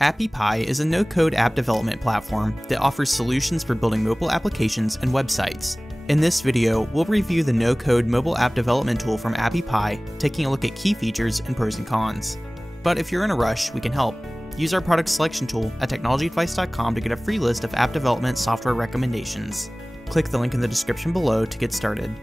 AppyPie is a no-code app development platform that offers solutions for building mobile applications and websites. In this video, we'll review the no-code mobile app development tool from AppyPie, taking a look at key features and pros and cons. But if you're in a rush, we can help. Use our product selection tool at technologyadvice.com to get a free list of app development software recommendations. Click the link in the description below to get started.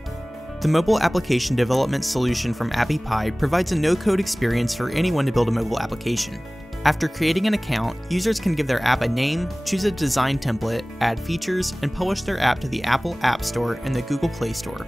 The mobile application development solution from AppyPie provides a no-code experience for anyone to build a mobile application. After creating an account, users can give their app a name, choose a design template, add features, and publish their app to the Apple App Store and the Google Play Store.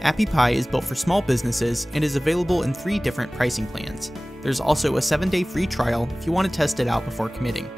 AppyPie is built for small businesses and is available in three different pricing plans. There's also a 7-day free trial if you want to test it out before committing.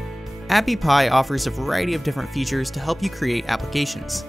AppyPie offers a variety of different features to help you create applications.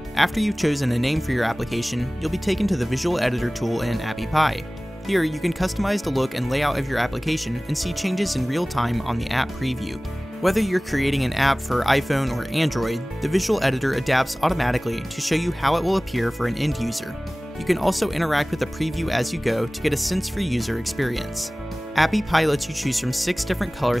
After you've chosen a name for your application, you'll be taken to the Visual Editor tool in AppyPie. Here, you can customize the look and layout of your application and see changes in real time on the app preview. Whether you're creating an app for iPhone or Android, the Visual Editor adapts automatically to show you how it will appear for an end user. You can also interact with the preview as you go to get a sense for user experience. Appy Pie lets you choose from six different color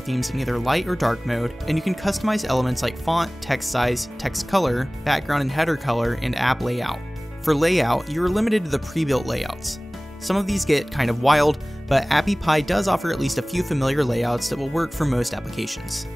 themes in either light or dark mode, and you can customize elements like font, text size, text color, background and header color, and app layout. For layout, you are limited to the pre-built layouts. Some of these get kind of wild, but AppyPie does offer at least a few familiar layouts that will work for most applications.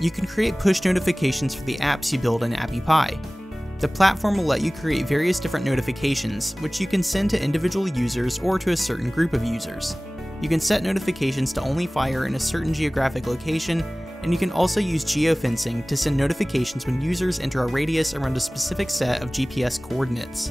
You can create push notifications for the apps you build in AppyPie. The platform will let you create various different notifications, which you can send to individual users or to a certain group of users. You can set notifications to only fire in a certain geographic location, and you can also use geofencing to send notifications when users enter a radius around a specific set of GPS coordinates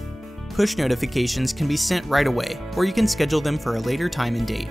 push notifications can be sent right away, or you can schedule them for a later time and date.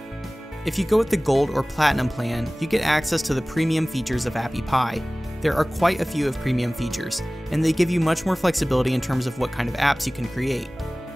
If you go with the Gold or Platinum plan, you get access to the premium features of Appy Pie. There are quite a few of premium features, and they give you much more flexibility in terms of what kind of apps you can create.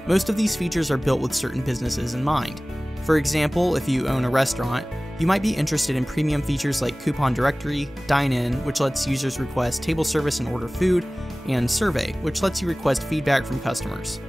Most of these features are built with certain businesses in mind. For example, if you own a restaurant, you might be interested in premium features like Coupon Directory, Dine In, which lets users request table service and order food, and Survey, which lets you request feedback from customers.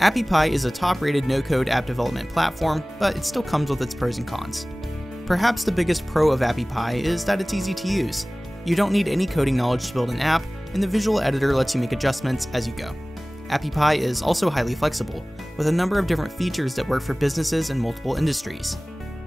AppyPie is a top-rated no-code app development platform, but it still comes with its pros and cons. Perhaps the biggest pro of AppyPie is that it's easy to use. You don't need any coding knowledge to build an app, and the visual editor lets you make adjustments as you go. AppyPie is also highly flexible, with a number of different features that work for businesses in multiple industries.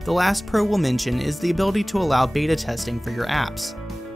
The last pro we'll mention is the ability to allow beta testing for your apps.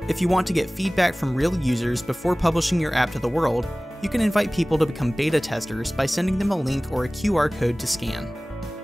If you want to get feedback from real users before publishing your app to the world, you can invite people to become beta testers by sending them a link or a QR code to scan.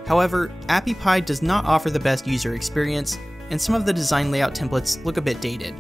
However, AppyPie does not offer the best user experience, and some of the design layout templates look a bit dated.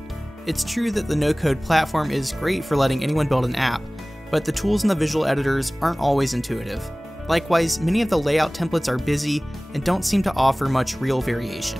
It's true that the no-code platform is great for letting anyone build an app, but the tools in the visual editors aren't always intuitive. Likewise, many of the layout templates are busy and don't seem to offer much real variation.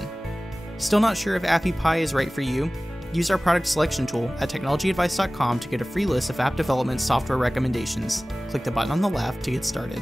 Still not sure if AppyPie is right for you? Use our product selection tool at technologyadvice.com to get a free list of app development software recommendations. Click the button on the left to get started.